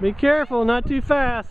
Be careful, not too fast.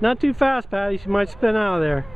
Not too fast, Patty. She might spin out of there.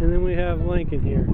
And then we have Lincoln here.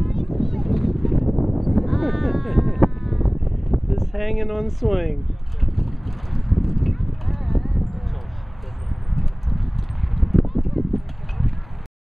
Just hanging on the swing.